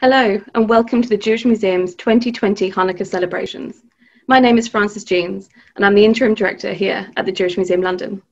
Hello, and welcome to the Jewish Museum's 2020 Hanukkah celebrations. My name is Frances Jeans, and I'm the Interim Director here at the Jewish Museum London.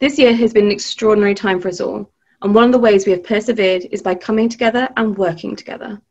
This year has been an extraordinary time for us all, and one of the ways we have persevered is by coming together and working together.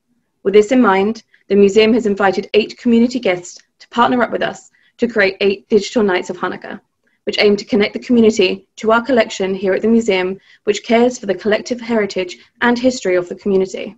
With this in mind, the museum has invited eight community guests to partner up with us to create eight digital nights of Hanukkah, which aim to connect the community to our collection here at the museum, which cares for the collective heritage and history of the community.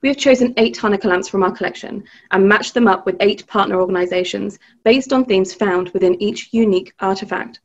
We have chosen eight Hanukkah lamps from our collection and matched them up with eight partner organisations based on themes found within each unique artefact.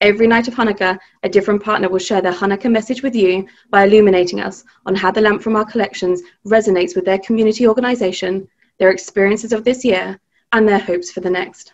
Every night of Hanukkah, a different partner will share their Hanukkah message with you by illuminating us on how the lamp from our collections resonates with their community organisation, their experiences of this year, and their hopes for the next.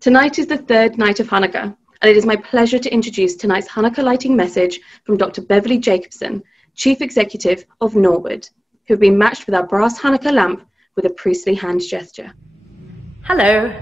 Tonight is the third night of Hanukkah, and it is my pleasure to introduce tonight's Hanukkah lighting message from Dr. Beverley Jacobson, Chief Executive of Norwood who have been matched with our brass Hanukkah lamp with a priestly hand gesture. Hello,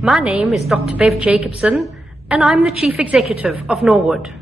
my name is Dr. Bev Jacobson, and I'm the Chief Executive of Norwood.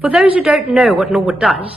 For those who don't know what Norwood does,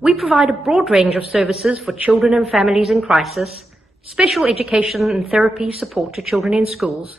we provide a broad range of services for children and families in crisis, special education and therapy support to children in schools,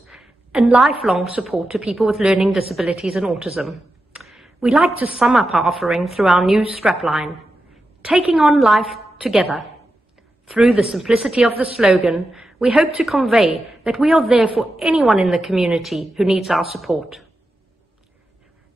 and lifelong support to people with learning disabilities and autism. We like to sum up our offering through our new strapline, taking on life together. Through the simplicity of the slogan, we hope to convey that we are there for anyone in the community who needs our support.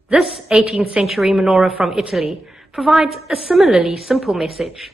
This 18th century menorah from Italy provides a similarly simple message.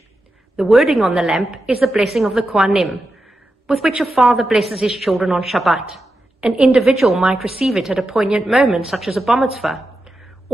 The wording on the lamp is the blessing of the Kohanim, with which a father blesses his children on Shabbat. An individual might receive it at a poignant moment, such as a bar mitzvah,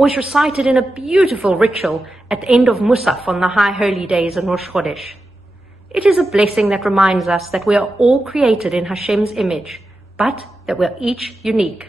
is recited in a beautiful ritual at the end of Musaf on the high holy days in Rosh Chodesh. It is a blessing that reminds us that we are all created in Hashem's image, but that we are each unique.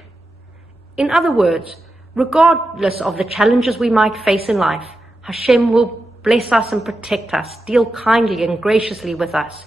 In other words, regardless of the challenges we might face in life, Hashem will bless us and protect us, deal kindly and graciously with us,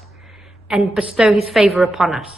and bestow his favor upon us.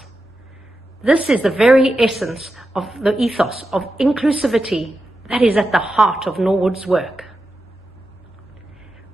This is the very essence of the ethos of inclusivity that is at the heart of Norwood's work.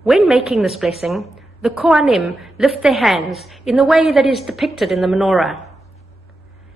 When making this blessing, the Kohanim lift their hands in the way that is depicted in the menorah.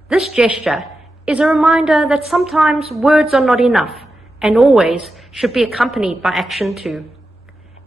This gesture is a reminder that sometimes words are not enough and always should be accompanied by action too.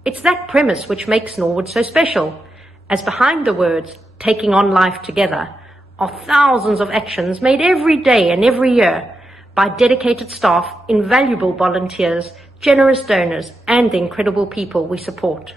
It's that premise which makes Norwood so special, as behind the words, taking on life together, are thousands of actions made every day and every year by dedicated staff, invaluable volunteers, generous donors, and the incredible people we support.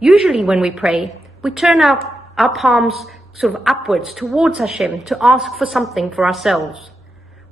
Usually when we pray, we turn our, our palms sort of upwards towards Hashem to ask for something for ourselves.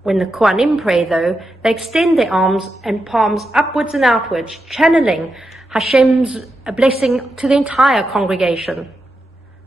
When the Kohanim pray, though, they extend their arms and palms upwards and outwards, channeling Hashem's blessing to the entire congregation.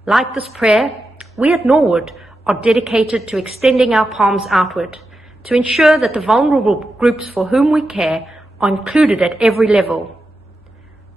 Like this prayer, we at Norwood are dedicated to extending our palms outward to ensure that the vulnerable groups for whom we care are included at every level.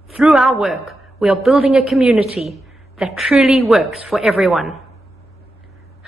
Through our work, we are building a community that truly works for everyone.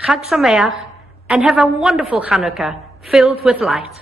Chag Sameach and have a wonderful Hanukkah filled with light.